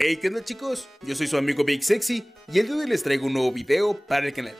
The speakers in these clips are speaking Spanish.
Hey, ¿qué onda chicos? Yo soy su amigo Big Sexy y el día de hoy les traigo un nuevo video para el canal.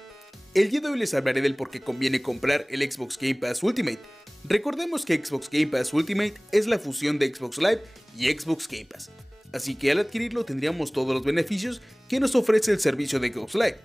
El día de hoy les hablaré del por qué conviene comprar el Xbox Game Pass Ultimate. Recordemos que Xbox Game Pass Ultimate es la fusión de Xbox Live y Xbox Game Pass. Así que al adquirirlo tendríamos todos los beneficios que nos ofrece el servicio de Xbox Live.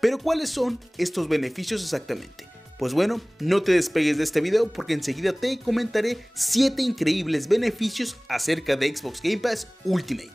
Pero ¿cuáles son estos beneficios exactamente? Pues bueno, no te despegues de este video porque enseguida te comentaré 7 increíbles beneficios acerca de Xbox Game Pass Ultimate.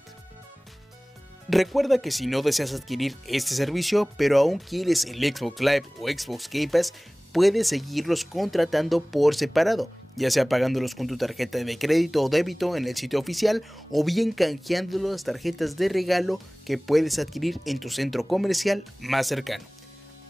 Recuerda que si no deseas adquirir este servicio, pero aún quieres el Xbox Live o Xbox Game Pass, puedes seguirlos contratando por separado, ya sea pagándolos con tu tarjeta de crédito o débito en el sitio oficial o bien canjeando las tarjetas de regalo que puedes adquirir en tu centro comercial más cercano.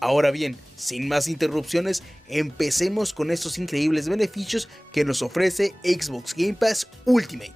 Ahora bien, sin más interrupciones, empecemos con estos increíbles beneficios que nos ofrece Xbox Game Pass Ultimate.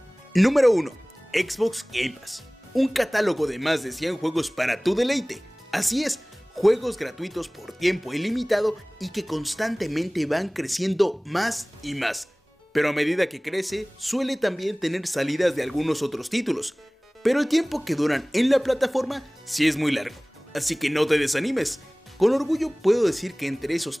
Número 1. Xbox Game Pass un catálogo de más de 100 juegos para tu deleite. Así es, juegos gratuitos por tiempo ilimitado y que constantemente van creciendo más y más. Pero a medida que crece, suele también tener salidas de algunos otros títulos. Pero el tiempo que duran en la plataforma sí es muy largo, así que no te desanimes. Con orgullo puedo decir que entre esos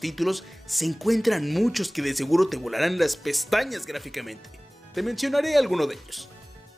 títulos se encuentran muchos que de seguro te volarán las pestañas gráficamente. Te mencionaré alguno de ellos.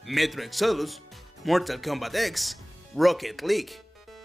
Metro Exodus, Mortal Kombat X, Rocket League,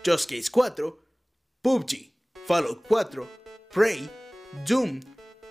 Just Case 4, PUBG, Fallout 4, Prey, Doom,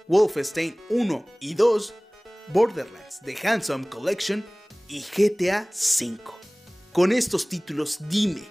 Wolfenstein 1 y 2, Borderlands The Handsome Collection y GTA V. Con estos títulos dime,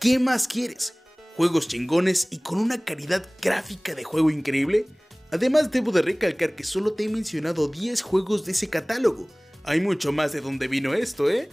¿qué más quieres? ¿Juegos chingones y con una calidad gráfica de juego increíble? Además debo de recalcar que solo te he mencionado 10 juegos de ese catálogo. Hay mucho más de donde vino esto, ¿eh?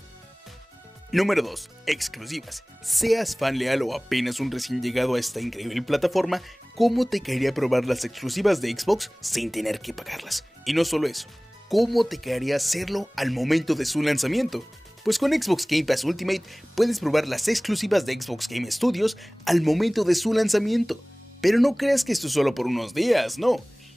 Número 2. Exclusivas. Seas fan leal o apenas un recién llegado a esta increíble plataforma, ¿cómo te caería probar las exclusivas de Xbox sin tener que pagarlas? Y no solo eso, ¿cómo te caería hacerlo al momento de su lanzamiento? Pues con Xbox Game Pass Ultimate puedes probar las exclusivas de Xbox Game Studios al momento de su lanzamiento. Pero no creas que esto es solo por unos días, no.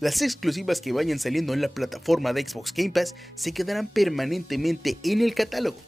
Las exclusivas que vayan saliendo en la plataforma de Xbox Game Pass se quedarán permanentemente en el catálogo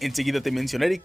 Enseguida te mencionaré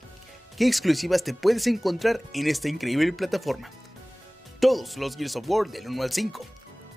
qué exclusivas te puedes encontrar en esta increíble plataforma. Todos los Gears of War del 1 al 5,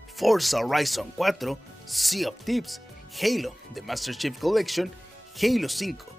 Forza Horizon 4, Sea of Thieves, Halo The Master Chief Collection, Halo 5,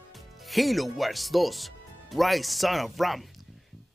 Halo Wars 2, Rise Son of Ram,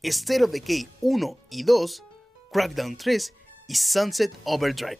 State Decay 1 y 2, Crackdown 3 y Sunset Overdrive.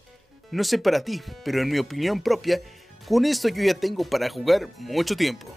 No sé para ti, pero en mi opinión propia, con esto yo ya tengo para jugar mucho tiempo.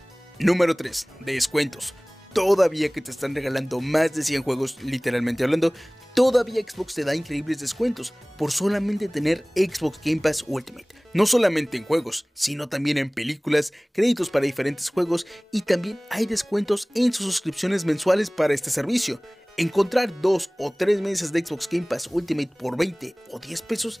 Número 3. Descuentos. Todavía que te están regalando más de 100 juegos, literalmente hablando, todavía Xbox te da increíbles descuentos por solamente tener Xbox Game Pass Ultimate. No solamente en juegos, sino también en películas, créditos para diferentes juegos y también hay descuentos en sus suscripciones mensuales para este servicio. Encontrar 2 o 3 meses de Xbox Game Pass Ultimate por 20 o 10 pesos,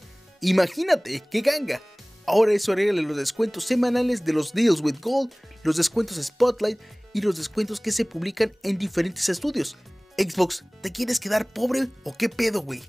imagínate, qué ganga. Ahora eso agrega los descuentos semanales de los Deals with Gold, los descuentos Spotlight y los descuentos que se publican en diferentes estudios. Xbox, ¿te quieres quedar pobre o qué pedo, güey?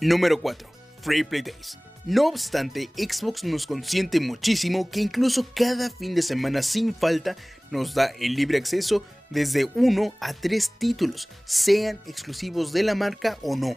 Número 4. Free Play Days. No obstante, Xbox nos consiente muchísimo que incluso cada fin de semana sin falta nos da el libre acceso desde 1 a 3 títulos, sean exclusivos de la marca o no.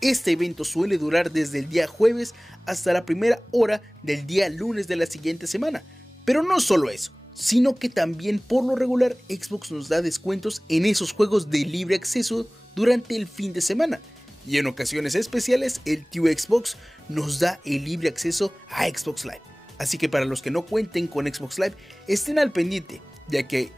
Este evento suele durar desde el día jueves hasta la primera hora del día lunes de la siguiente semana. Pero no solo eso, sino que también por lo regular Xbox nos da descuentos en esos juegos de libre acceso durante el fin de semana. Y en ocasiones especiales el tío Xbox nos da el libre acceso a Xbox Live. Así que para los que no cuenten con Xbox Live, estén al pendiente, ya que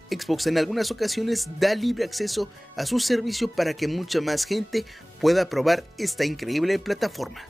Xbox en algunas ocasiones da libre acceso a su servicio para que mucha más gente pueda probar esta increíble plataforma.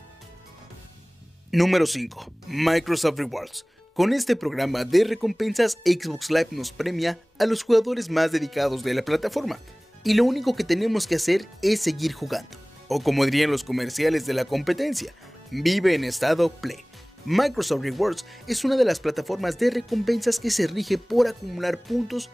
Número 5. Microsoft Rewards. Con este programa de recompensas, Xbox Live nos premia a los jugadores más dedicados de la plataforma. Y lo único que tenemos que hacer es seguir jugando. O como dirían los comerciales de la competencia, vive en estado play. Microsoft Rewards es una de las plataformas de recompensas que se rige por acumular puntos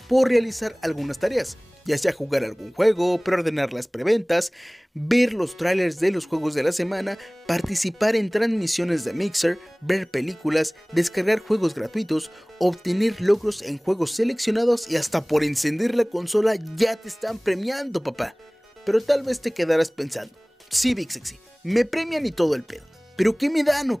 por realizar algunas tareas, ya sea jugar algún juego, preordenar las preventas, ver los trailers de los juegos de la semana, participar en transmisiones de Mixer, ver películas, descargar juegos gratuitos, obtener logros en juegos seleccionados y hasta por encender la consola ya te están premiando, papá. Pero tal vez te quedarás pensando, sí, Big Sexy, me premian y todo el pedo. ¿Pero qué me dan o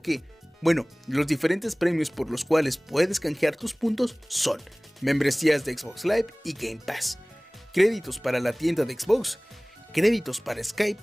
qué? Bueno, los diferentes premios por los cuales puedes canjear tus puntos son membresías de Xbox Live y Game Pass, créditos para la tienda de Xbox, créditos para Skype,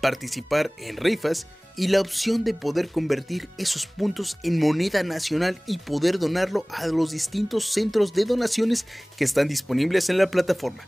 participar en rifas y la opción de poder convertir esos puntos en moneda nacional y poder donarlo a los distintos centros de donaciones que están disponibles en la plataforma.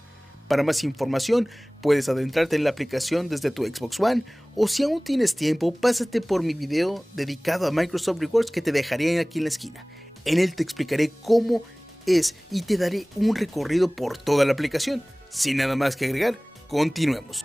Para más información, puedes adentrarte en la aplicación desde tu Xbox One o si aún tienes tiempo, pásate por mi video dedicado a Microsoft Rewards que te dejaré aquí en la esquina. En él te explicaré cómo es y te daré un recorrido por toda la aplicación. Sin nada más que agregar, continuemos.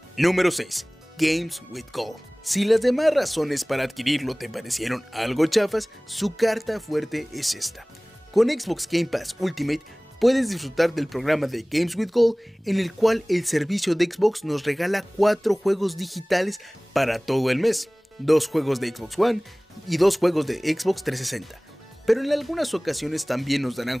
Número 6. Games with Gold. Si las demás razones para adquirirlo te parecieron algo chafas, su carta fuerte es esta. Con Xbox Game Pass Ultimate puedes disfrutar del programa de Games with Gold en el cual el servicio de Xbox nos regala 4 juegos digitales para todo el mes, 2 juegos de Xbox One y 2 juegos de Xbox 360. Pero en algunas ocasiones también nos darán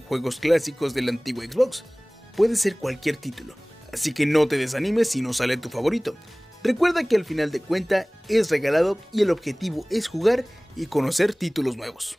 juegos clásicos del antiguo Xbox. Puede ser cualquier título, así que no te desanimes si no sale tu favorito. Recuerda que al final de cuenta es regalado y el objetivo es jugar y conocer títulos nuevos.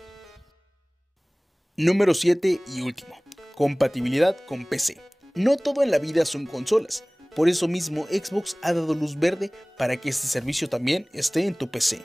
Número 7 y último. Compatibilidad con PC. No todo en la vida son consolas, por eso mismo Xbox ha dado luz verde para que este servicio también esté en tu PC.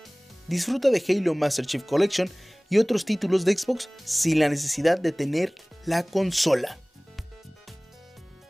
Disfruta de Halo Master Chief Collection y otros títulos de Xbox sin la necesidad de tener la consola.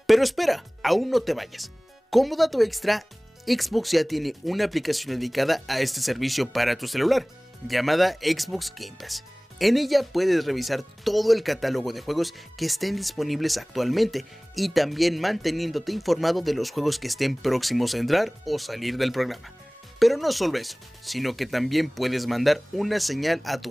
Pero espera, aún no te vayas. Como dato extra, Xbox ya tiene una aplicación dedicada a este servicio para tu celular, llamada Xbox Game Pass. En ella puedes revisar todo el catálogo de juegos que estén disponibles actualmente y también manteniéndote informado de los juegos que estén próximos a entrar o salir del programa. Pero no solo eso, sino que también puedes mandar una señal a tu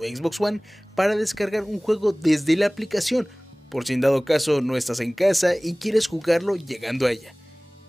Xbox One para descargar un juego desde la aplicación, por si en dado caso no estás en casa y quieres jugarlo llegando a ella.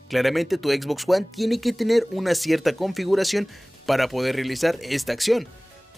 Claramente tu Xbox One tiene que tener una cierta configuración para poder realizar esta acción,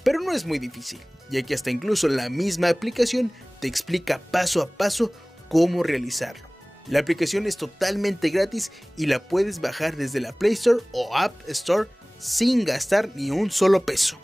pero no es muy difícil ya que hasta incluso la misma aplicación te explica paso a paso cómo realizarlo. La aplicación es totalmente gratis y la puedes bajar desde la Play Store o App Store sin gastar ni un solo peso.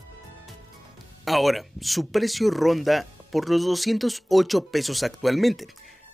Ahora, su precio ronda por los 208 pesos actualmente.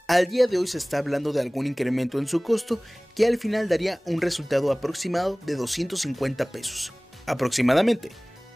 Al día de hoy se está hablando de algún incremento en su costo que al final daría un resultado aproximado de 250 pesos. Aproximadamente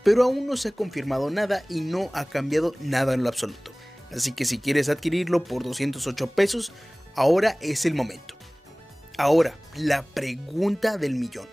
pero aún no se ha confirmado nada y no ha cambiado nada en lo absoluto. Así que si quieres adquirirlo por 208 pesos, ahora es el momento. Ahora, la pregunta del millón.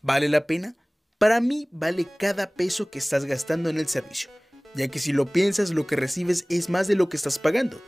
¿Vale la pena? Para mí vale cada peso que estás gastando en el servicio, ya que si lo piensas lo que recibes es más de lo que estás pagando.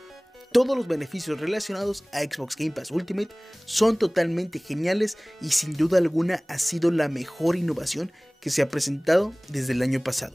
Todos los beneficios relacionados a Xbox Game Pass Ultimate son totalmente geniales y sin duda alguna ha sido la mejor innovación que se ha presentado desde el año pasado.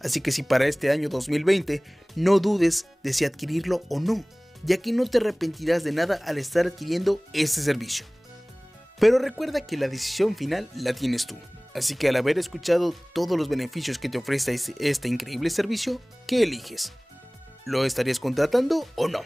Así que si para este año 2020 no dudes de si adquirirlo o no, ya que no te arrepentirás de nada al estar adquiriendo este servicio. Pero recuerda que la decisión final la tienes tú. Así que al haber escuchado todos los beneficios que te ofrece este, este increíble servicio, ¿qué eliges? ¿Lo estarías contratando o no?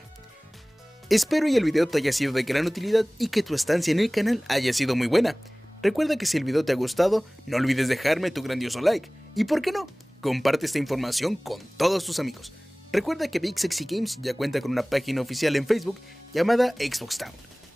Espero y el video te haya sido de gran utilidad y que tu estancia en el canal haya sido muy buena. Recuerda que si el video te ha gustado, no olvides dejarme tu grandioso like. Y por qué no, comparte esta información con todos tus amigos. Recuerda que Big Sexy Games ya cuenta con una página oficial en Facebook llamada Xbox Town.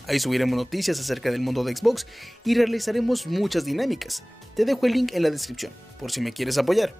Ahí subiremos noticias acerca del mundo de Xbox y realizaremos muchas dinámicas. Te dejo el link en la descripción, por si me quieres apoyar.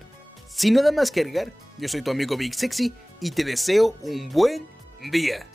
Sin nada más que agregar, yo soy tu amigo Big Sexy y te deseo un buen día.